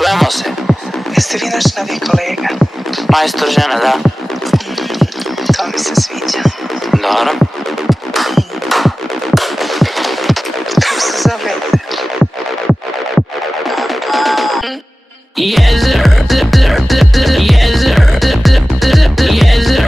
čujemo se. Jeste vi naš novi kolega? Majstor žena, da. To mi se sviđa. Dobro. Kako se zovete? Yes, sir. Yes, sir. Yes, sir.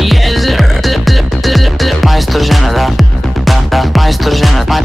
Yes, sir. Majstor žena, da. Da, da, majstor žena, da,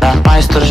da, majstor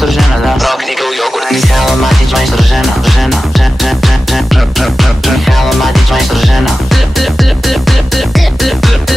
majstor žena, da. Rok knjiga u jogurt Mihajlo Matić, majstor žena, žena, žena, žena, žena, Mihajlo Matić, majstor žena.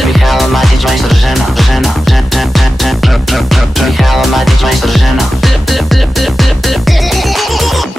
Mihajlo Matić, majstor žena, žena, žena, žena, žena, Mihajlo Matić, majstor žena.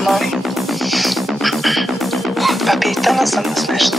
Molim. Pa pitala sam vas nešto.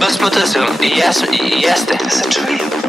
Gospoda se, jes, jeste. Da se čujem.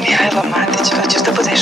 Mihajlo Matić, hoćeš da budeš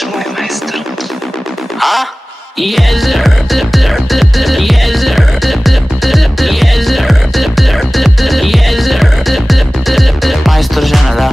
Majstor žena, da,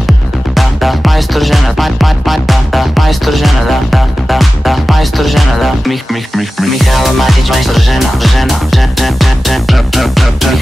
da, da, majstor žena, maj, maj, maj, da, da, majstor žena, da, da, da, da, majstor žena, da, mih, mih, mih, mih. Mihála Matič, majstor žena, žena, žena, žena, žena, žena, žena, žena, žena,